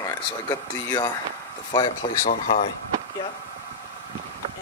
Alright, so I got the, uh, the fireplace on high. Yep.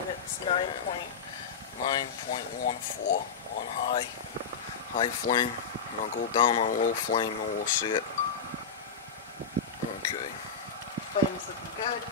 And it's nine point, 9.14 on high. High flame. And I'll go down on low flame and we'll see it. Okay. flame's looking good.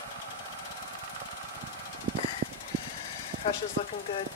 Pressure's looking good.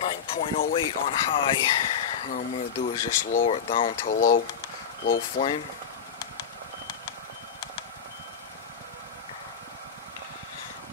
9.08 on high. What I'm gonna do is just lower it down to low, low flame.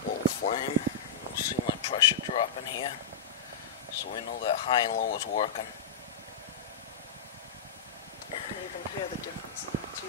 Low flame. We'll see my pressure dropping here. So we know that high and low is working. You can even hear the difference in the two.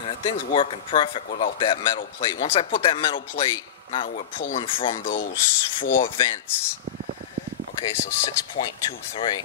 And that thing's working perfect without that metal plate. Once I put that metal plate, now we're pulling from those four vents. Okay, so 6.23.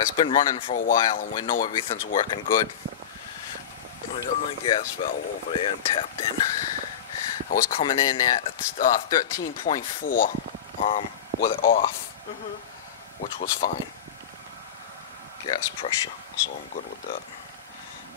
It's been running for a while and we know everything's working good. I got my gas valve over there and tapped in. I was coming in at uh, 13.4 um, with it off, Mm-hmm. which was fine. Gas pressure, so I'm good with that.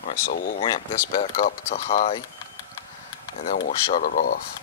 Alright, so we'll ramp this back up to high and then we'll shut it off.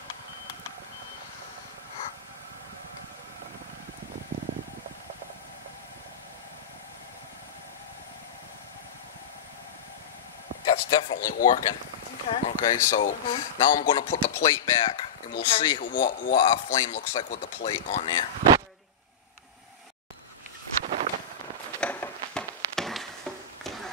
That's definitely working. Okay. Okay, so now I'm going to put the plate back and we'll Okay. see what, what our flame looks like with the plate on there. Alrighty.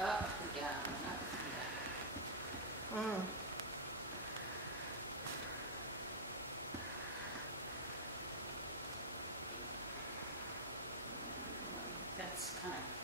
Up and down, up and down. Mm. That's kind of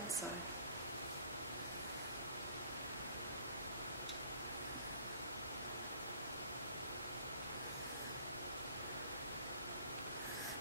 That side.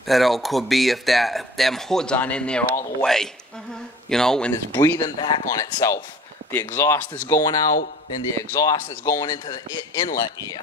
That all could be if that them hoods aren't in there all the way. Mm-hmm. You know, and it's breathing back on itself. The exhaust is going out, and the exhaust is going into the inlet ear.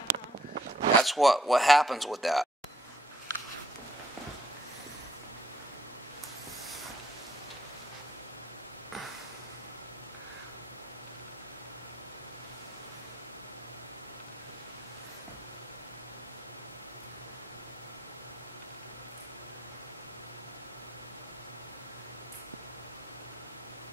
That's what what happens with that.